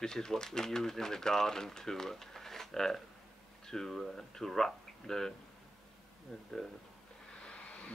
This is what we use in the garden to uh, to uh, to wrap the the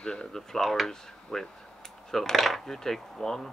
the, the flowers with. So you take one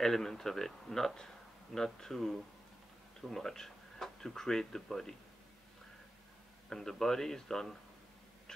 element of it, not not too too much, to create the body. And the body is done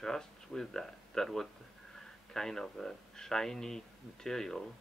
just with that. That was kind of a shiny material,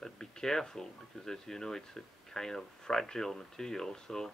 but be careful because as you know it's a kind of fragile material, so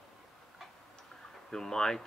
you might,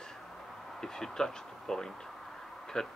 if you touch the point, cut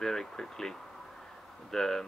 very quickly the,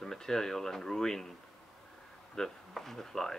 the material and ruin the, the fly.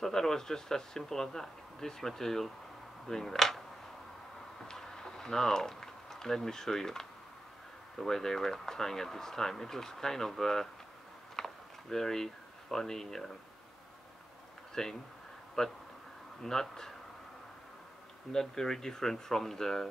So that was just as simple as that. This material doing that. Now, let me show you the way they were tying at this time. It was kind of a very funny um, thing, but not not very different from the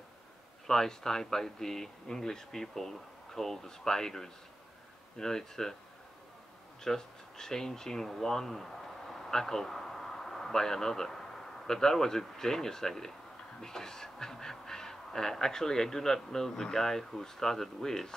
flies tied by the English people called the spiders. You know, it's uh, just changing one hackle by another. But that was a genius idea because uh, actually I do not know the guy who started with,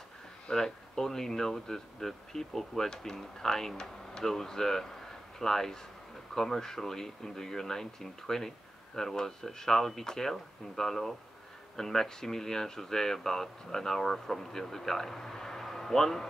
but I only know the, the people who has been tying those uh, flies commercially in the year 1920. That was Charles Bickel in Vallorbe and Maximilien Joset about an hour from the other guy. One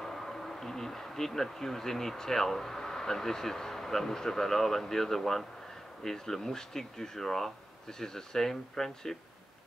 did not use any tail, and this is La Mouche de and the other one is Le Moustique du Jura. This is the same principle,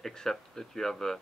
except that you have a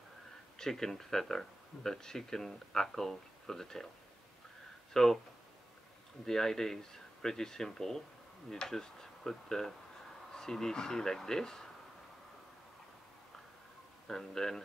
chicken feather, a chicken hackle for the tail. So the idea is pretty simple. You just put the CDC like this, and then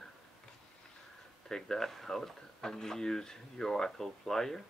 take that out and you use your hackle plier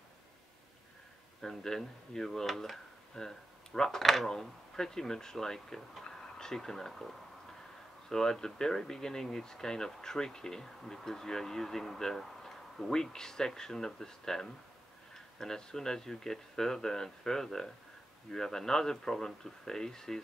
and then you will uh, wrap around pretty much like a chicken hackle. So at the very beginning it's kind of tricky because you are using the weak section of the stem and as soon as you get further and further you have another problem to face is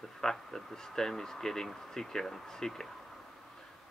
the fact that the stem is getting thicker and thicker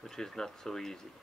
which is not so easy.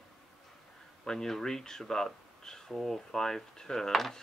When you reach about four or five turns,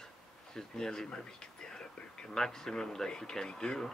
which is nearly the maximum that you can do,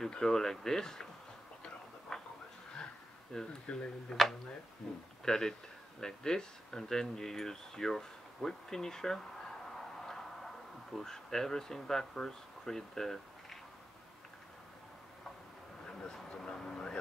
you go like this, you hmm. cut it like this, and then you use your whip finisher, push everything backwards, create the,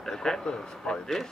the head like this,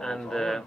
and uh,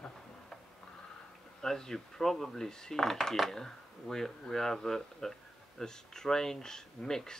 as you probably see here, we, we have a, a, a, strange mix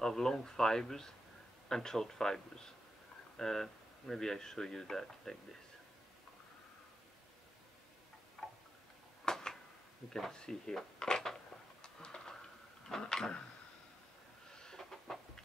of long fibers and short fibers. Uh, maybe I show you that like this. You can see here.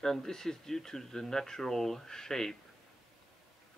And this is due to the natural shape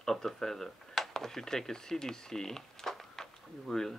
of the feather if you take a CDC, you will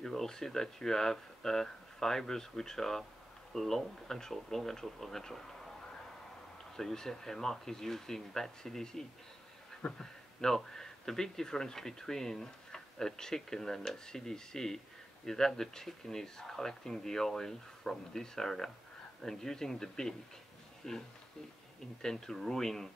you will see that you have uh, fibers which are long and short, long and short, long and short. So you say, hey, Marc is using bad CDC. no, the big difference between a chicken and a CDC is that the chicken is collecting the oil from this area and using the beak, he, he intend to ruin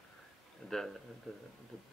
the, the,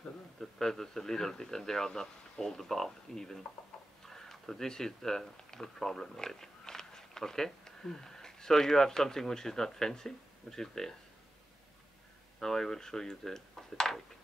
the, the feathers a little bit and they are not all the barb even. So this is the, the problem with it. Okay? Mm. So you have something which is not fancy, which is this. Now I will show you the, the trick.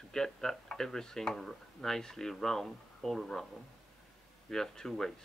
To get that everything nicely round, all around, you have two ways.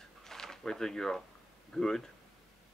Whether you are good,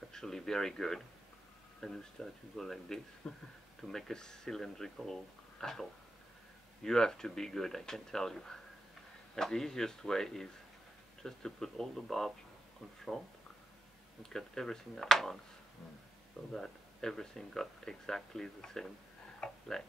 actually very good, and you start to go like this, to make a cylindrical apple. You have to be good, I can tell you. And the easiest way is just to put all the barbs on front and cut everything at once mm. so that everything got exactly the same length.